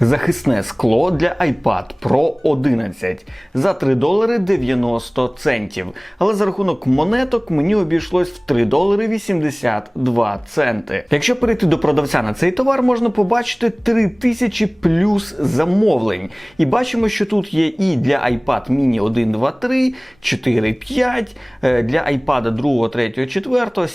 Захисне скло для iPad Pro 11 за 3 долари 90 центів. Але за рахунок монеток мені обійшлось в 3 долари 82 центи. Якщо перейти до продавця на цей товар, можна побачити 3000 плюс замовлень. І бачимо, що тут є і для iPad mini 1, 2, 3, 4, 5, е, для iPad 2, 3, 4,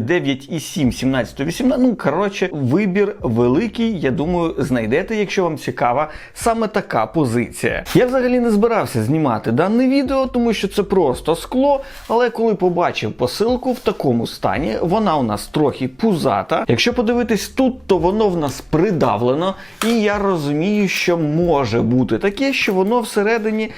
9 і 7, 17, 18. Ну, коротше, вибір великий. Я думаю, знайдете, якщо вам цікава саме така позиція. Я взагалі не збирався знімати дане відео, тому що це просто скло. Але коли побачив посилку в такому стані, вона у нас трохи пузата. Якщо подивитись тут, то воно в нас придавлено, і я розумію, що може бути таке, що воно всередині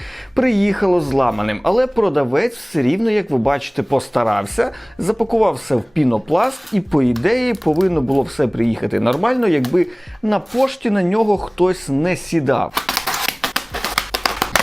приїхало зламаним. Але продавець все рівно, як ви бачите, постарався, запакував все в пінопласт, і по ідеї повинно було все приїхати нормально, якби на пошті на нього хтось не сідав.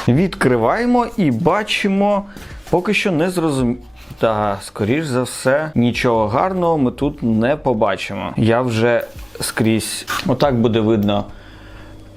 Відкриваємо і бачимо, поки що не зрозуміло. Та, скоріш за все, нічого гарного ми тут не побачимо. Я вже скрізь отак буде видно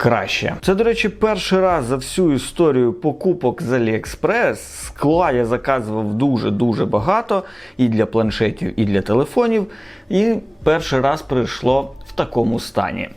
краще. Це, до речі, перший раз за всю історію покупок з AliExpress. Скла я заказував дуже-дуже багато і для планшетів, і для телефонів. І перший раз прийшло в такому стані.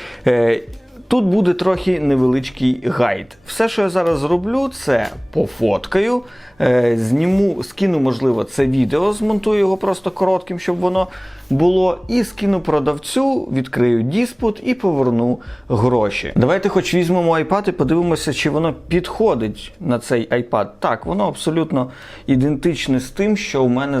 Е, Тут буде трохи невеличкий гайд. Все, що я зараз зроблю, це пофоткаю, е, зніму, скину, можливо, це відео, змонтую його просто коротким, щоб воно було, і скину продавцю, відкрию диспут і поверну гроші. Давайте хоч візьмемо iPad і подивимося, чи воно підходить на цей iPad. Так, воно абсолютно ідентичне з тим, що у мене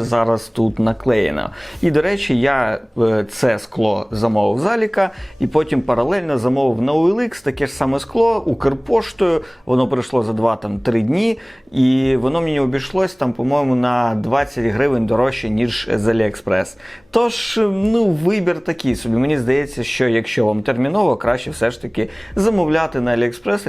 зараз тут наклеєно. І, до речі, я е, це скло замовив з Аліка, і потім паралельно замовив на OLX таке ж саме скло Укрпоштою. Воно прийшло за 2-3 дні, і воно мені обійшлось там, по-моєму, на 20 гривень дорожче, ніж з AliExpress. Тож, ну, вибір такий собі. Мені здається, що якщо вам терміново, краще все ж таки замовляти на AliExpress.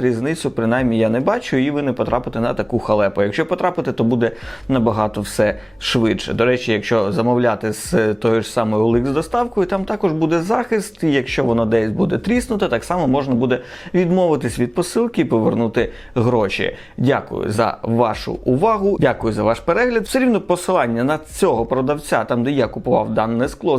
Різницю, принаймні, я не бачу, і ви не потрапите на таку халепу. Якщо потрапите, то буде набагато все швидше. До речі, якщо замовляти з тої ж самої OLX доставкою, там також буде захист. І якщо воно десь буде тріснути, так само можна буде відмовитись від посилки і повернути гроші. Дякую за вашу увагу. Дякую за ваш перегляд. Все рівно посилання на цього продавця, там де я купував дане скло,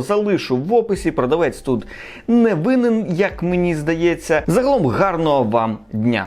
залишу в описі. Продавець тут не винен, як мені здається. Загалом гарного вам дня.